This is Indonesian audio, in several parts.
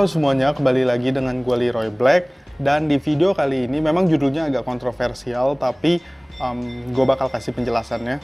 Halo semuanya, kembali lagi dengan gue Leroy Black dan di video kali ini memang judulnya agak kontroversial tapi um, gue bakal kasih penjelasannya.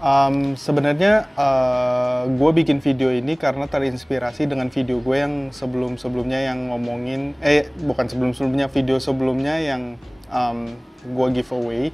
Um, Sebenarnya uh, gue bikin video ini karena terinspirasi dengan video gue yang sebelum-sebelumnya yang ngomongin eh bukan sebelum-sebelumnya video sebelumnya yang um, gue giveaway.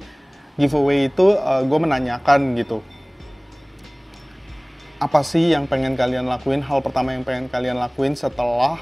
Giveaway itu uh, gue menanyakan gitu apa sih yang pengen kalian lakuin? Hal pertama yang pengen kalian lakuin setelah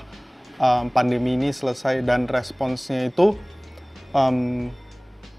um, pandemi ini selesai dan responsnya itu um,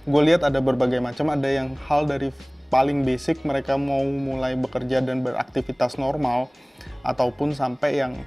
gue lihat ada berbagai macam. Ada yang hal dari paling basic mereka mau mulai bekerja dan beraktivitas normal ataupun sampai yang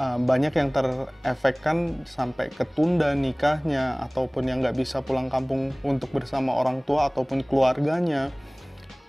um, banyak yang terefekkan sampai ketunda nikahnya ataupun yang nggak bisa pulang kampung untuk bersama orang tua ataupun keluarganya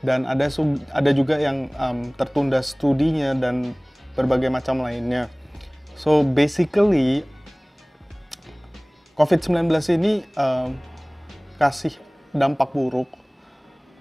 dan ada ada juga yang um, tertunda studinya dan berbagai macam lainnya. So basically COVID-19 ini um, kasih dampak buruk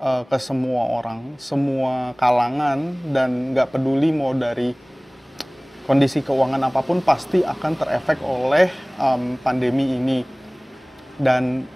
uh, ke semua orang, semua kalangan dan nggak peduli mau dari kondisi keuangan apa pun pasti akan terefek oleh um, pandemi ini dan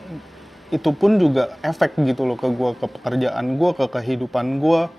itu pun juga efek gitu loh ke gue ke pekerjaan gue ke kehidupan gue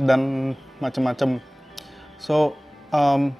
dan macem-macem. So um,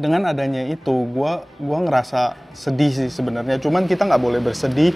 dengan adanya itu gue gua ngerasa sedih sih sebenarnya. Cuman kita nggak boleh bersedih.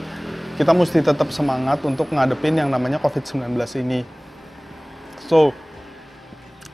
Kita mesti tetap semangat untuk ngadepin yang namanya covid-19 ini. So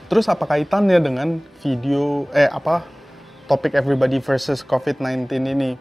terus apa kaitannya dengan video eh apa topik everybody versus covid-19 ini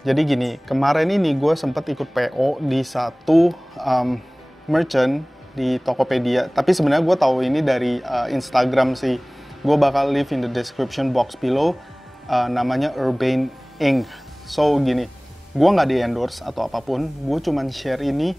jadi gini, kemarin ini gue sempat ikut PO di satu um, merchant di Tokopedia. Tapi sebenarnya gue tahu ini dari uh, Instagram sih. Gue bakal leave in the description box below. Uh, namanya Urbane Inc. So gini, gue nggak di endorse atau apa pun. Gue cuman share ini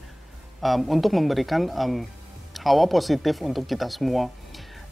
um, untuk memberikan um, hawa positif untuk kita semua.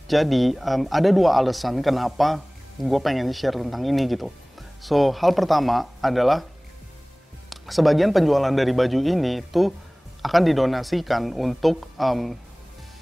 Jadi um, ada dua alasan kenapa gue pengen share tentang ini gitu. So hal pertama adalah sebagian penjualan dari baju ini itu akan didonasikan untuk um,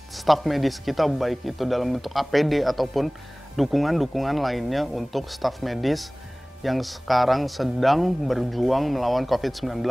staff medis kita baik itu dalam bentuk APD ataupun dukungan-dukungan lainnya untuk staff medis yang sekarang sedang berjuang melawan COVID-19.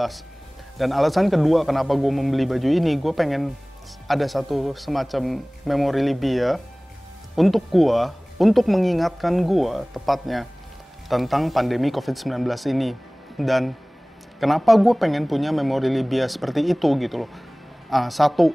Dan alasan kedua kenapa gue membeli baju ini, gue pengen ada satu semacam memorabilia untuk gue, untuk mengingatkan gue tepatnya tentang pandemi COVID-19 ini. Dan Kenapa gue pengen punya memori Libya seperti itu gitu loh. Uh, satu,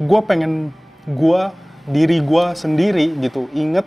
gue pengen gue diri gue sendiri gitu inget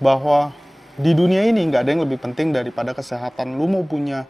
bahwa di dunia ini nggak ada yang lebih penting daripada kesehatan. Lu mau punya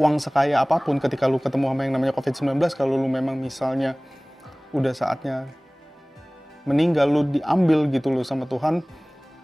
uang sekaya apa pun ketika lu ketemu sama yang namanya COVID-19 kalau lu memang misalnya udah saatnya meninggal lu diambil gitu loh sama Tuhan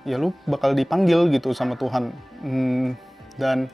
ya lu bakal dipanggil gitu sama Tuhan hmm, dan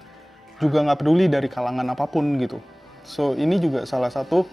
juga nggak peduli dari kalangan apa pun gitu. So ini juga salah satu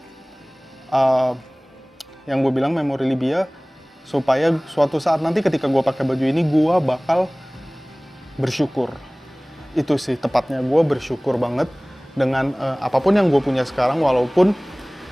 uh, yang gue bilang memori Libya supaya suatu saat nanti ketika gue pakai baju ini gue bakal bersyukur. Itu sih tepatnya gue bersyukur banget dengan uh, apa pun yang gue punya sekarang walaupun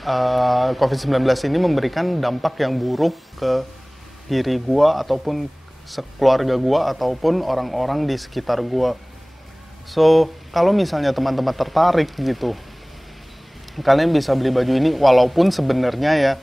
uh, COVID-19 ini memberikan dampak yang buruk ke diri gue ataupun keluarga gue ataupun orang-orang di sekitar gue So, kalau misalnya teman-teman tertarik gitu, kalian bisa beli baju ini walaupun sebenarnya ya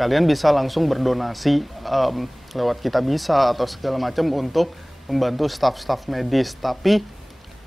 kalian bisa langsung berdonasi um, lewat kita bisa atau segala macam untuk membantu staff-staff medis. Tapi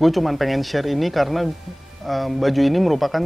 gue cuma pengen share ini karena um, baju ini merupakan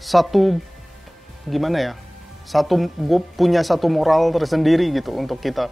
satu gimana ya? Satu gue punya satu moral tersendiri gitu untuk kita.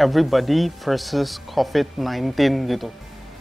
Everybody versus COVID-19 gitu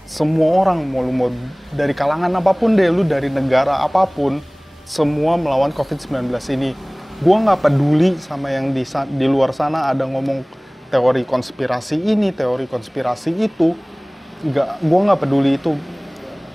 semua orang mau lu mau dari kalangan apa pun deh lu dari negara apa pun semua melawan COVID-19 ini. Gue nggak peduli sama yang di, di luar sana ada ngomong teori konspirasi ini teori konspirasi itu. Nggak gue nggak peduli itu.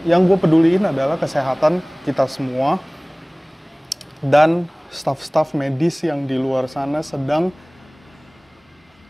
Yang gue peduliin adalah kesehatan kita semua dan staff-staff medis yang di luar sana sedang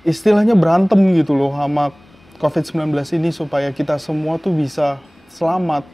istilahnya berantem gitu loh sama COVID-19 ini supaya kita semua tuh bisa selamat.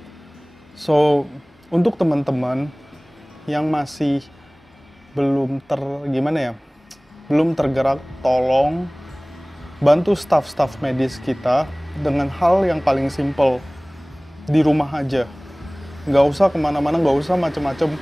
So, untuk teman-teman yang masih belum ter gimana ya? Belum tergerak, tolong bantu staff-staff medis kita dengan hal yang paling simple di rumah aja nggak usah ke mana-mana nggak usah macem-macem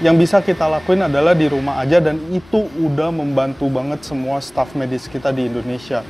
yang bisa kita lakuin adalah di rumah aja dan itu udah membantu banget semua staff medis kita di Indonesia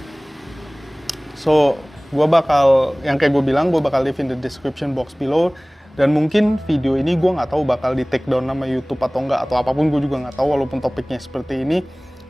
so gue bakal yang kayak gue bilang gue bakal leave in the description box below. Dan mungkin video ini gue nggak tahu bakal di take down sama YouTube atau enggak atau apa pun gue juga nggak tahu walaupun topiknya seperti ini.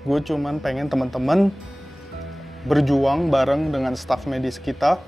Gue cuman pengen teman-teman berjuang bareng dengan staff medis kita.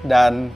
Dan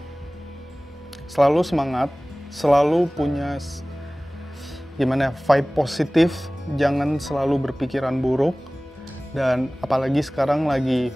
selalu semangat, selalu punya gimana ya, vibe positif, jangan selalu berpikiran buruk. Dan apalagi sekarang lagi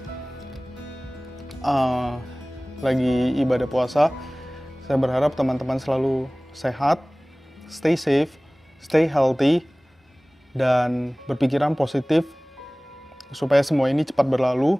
uh, lagi ibadah puasa, saya berharap teman-teman selalu sehat, stay safe, stay healthy dan berpikiran positif supaya semua ini cepat berlalu.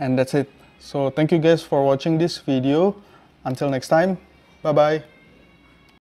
And that's it. So thank you guys for watching this video. Until next time, bye bye.